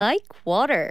like water.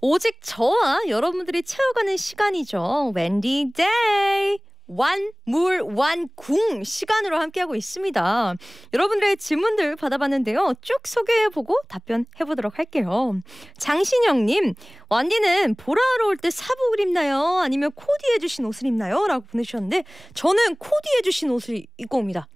오직 저와 여러분들이 채워가는 시간이죠. 웬디 데이. 완물 완궁 시간으로 함께하고 있습니다. 여러분들의 질문들 받아봤는데요. 쭉 소개해보고 답변해보도록 할게요. 장신영님, 완디는 보라로 올때 사복을 입나요? 아니면 코디해주신 옷을 입나요? 라고 보내주셨는데 저는 코디해주신 옷을 입고 옵니다.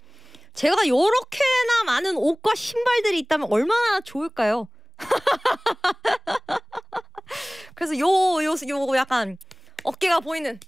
제가 이렇게나 많은 옷과 신발들이 있다면 얼마나 좋을까요? 그래서 요, 요, 요 약간 어깨가 보이는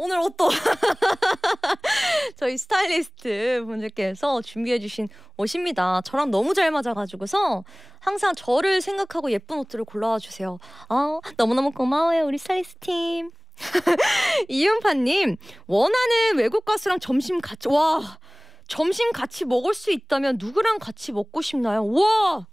오늘 옷도 저희 스타일리스트 분들께서 준비해주신 옷입니다. 저랑 너무 잘 맞아가지고서 항상 저를 생각하고 예쁜 옷들을 골라와 주세요. 아 너무너무 고마워요 우리 스타일리스트 팀. 이은파님 원하는 외국 가수랑 점심 같이 와 점심 같이 먹을 수 있다면 누구랑 같이 먹고 싶나요? 와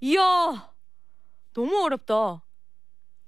이야 너무 어렵다.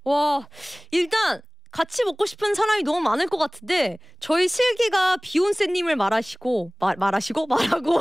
와 일단 같이 먹고 싶은 사람이 너무 많을 것 같은데 저희 슬기가 비욘세님을 말하시고 말 말하시고 말하고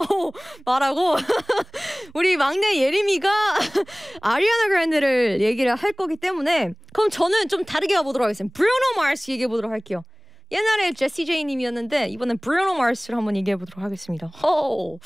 어, 말하고 우리 막내 예림이가 아리아나 그랜드를 얘기를 할 거기 때문에 그럼 저는 좀 다르게 가보도록 하겠습니다. 브루노 마스 얘기해 보도록 할게요. 옛날에 제시 제이님이었는데 이번엔 브루노 마스를 한번 얘기해 보도록 하겠습니다. 호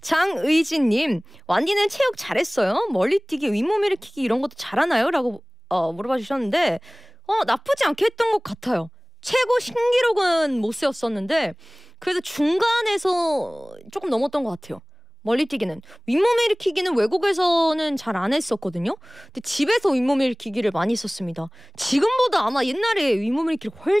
장의진님 완디는 체육 잘했어요. 멀리뛰기, 윗몸 일으키기 이런 것도 잘하나요?라고 어, 물어봐 주셨는데 어, 나쁘지 않게 했던 것 같아요. 최고 신기록은 못 세웠었는데 그래도 중간에서 조금 넘었던 것 같아요. 멀리뛰기는 윗몸 일으키기는 외국에서는 잘 안 했었거든요. 근데 집에서 윗몸 일으키기를 많이 썼습니다. 지금보다 아마 옛날에 윗몸 일으키기 훨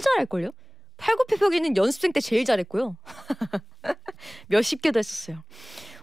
잘할걸요? 팔굽혀펴기는 연습생 때 제일 잘했고요. 몇십 개도 했었어요.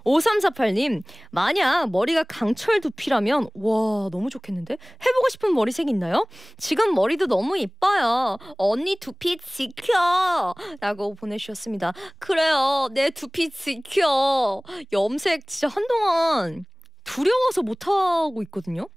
5348님, 만약 머리가 강철 두피라면, 와, 너무 좋겠는데? 해보고 싶은 머리색 있나요? 지금 머리도 너무 이뻐요. 언니 두피 지켜! 라고 보내주셨습니다. 그래요. 내 두피 지켜. 염색 진짜 한동안 두려워서 못하고 있거든요.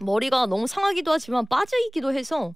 머리가 너무 상하기도 하지만 빠지기도 해서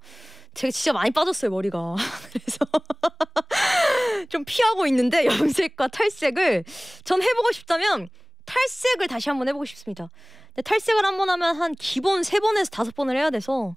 제가 진짜 많이 빠졌어요 머리가. 그래서 좀 피하고 있는데 염색과 탈색을 전 해보고 싶다면 탈색을 다시 한번 해보고 싶습니다. 근데 탈색을 한 번 하면 한 기본 세 번에서 다섯 번을 해야 돼서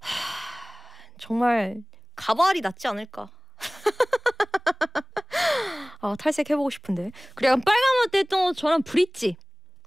정말 가발이 낫지 않을까. 아, 탈색해보고 싶은데. 약간 빨간 옷때또 저는 브릿지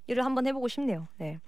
이를 한번 해보고 싶네요. 네.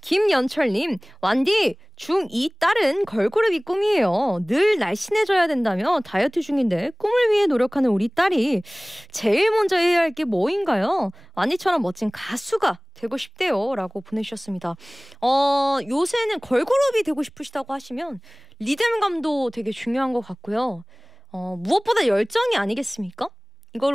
김연철님, 완디 중2 딸은 걸그룹이 꿈이에요. 늘 날씬해져야 된다며 다이어트 중인데 꿈을 위해 노력하는 우리 딸이 제일 먼저 해야 할 게 뭐인가요? 완디처럼 멋진 가수가 되고 싶대요. 라고 보내주셨습니다. 어, 요새는 걸그룹이 되고 싶으시다고 하시면 리듬감도 되게 중요한 것 같고요. 어, 무엇보다 열정이 아니겠습니까? 이걸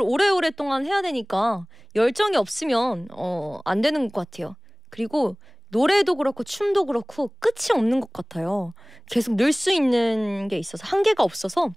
오래오래 동안 해야 되니까 열정이 없으면 어, 안 되는 것 같아요. 그리고 노래도 그렇고 춤도 그렇고 끝이 없는 것 같아요. 계속 늘 수 있는 게 있어서 한계가 없어서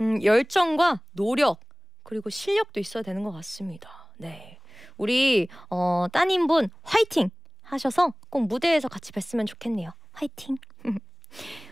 음, 열정과 노력 그리고 실력도 있어야 되는 것 같습니다. 네, 우리 어, 따님분 화이팅 하셔서 꼭 무대에서 같이 뵀으면 좋겠네요. 화이팅.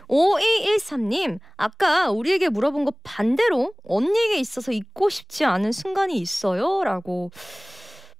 5213님, 아까 우리에게 물어본 것 반대로 언니에게 있어서 잊고 싶지 않은 순간이 있어요? 라고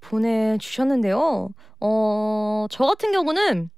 보내주셨는데요. 어, 저 같은 경우는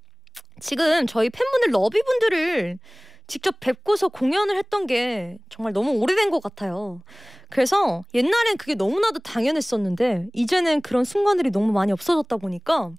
지금 저희 팬분들, 러비분들을 직접 뵙고서 공연을 했던 게 정말 너무 오래된 것 같아요. 그래서 옛날엔 그게 너무나도 당연했었는데 이제는 그런 순간들이 너무 많이 없어졌다 보니까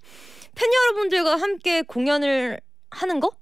팬 여러분들과 함께 공연을 하는 거?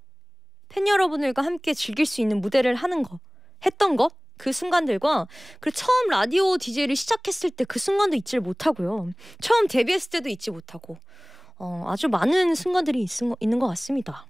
팬 여러분들과 함께 즐길 수 있는 무대를 하는 거 했던 거 그 순간들과 그리고 처음 라디오 DJ를 시작했을 때 그 순간도 잊지를 못하고요. 처음 데뷔했을 때도 잊지 못하고 어, 아주 많은 순간들이 있, 있는 것 같습니다.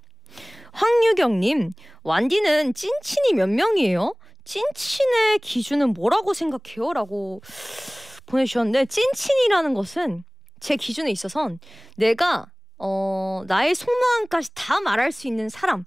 황유경님, 완디는 찐친이 몇 명이에요? 찐친의 기준은 뭐라고 생각해요? 라고 보내주셨는데 찐친이라는 것은 제 기준에 있어선 내가 어, 나의 속마음까지 다 말할 수 있는 사람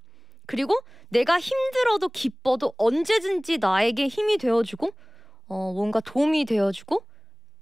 그리고 내가 힘들어도 기뻐도 언제든지 나에게 힘이 되어주고 어, 뭔가 도움이 되어주고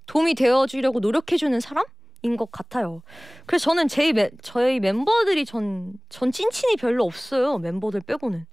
도움이 되어주려고 노력해주는 사람인 것 같아요. 그래서 저는 제 매, 저희 멤버들이 전, 전 찐친이 별로 없어요. 멤버들 빼고는.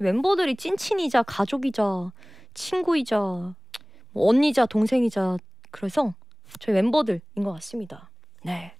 멤버들이 찐친이자 가족이자 친구이자 뭐 언니자 동생이자 그래서 저희 멤버들인 것 같습니다. 네.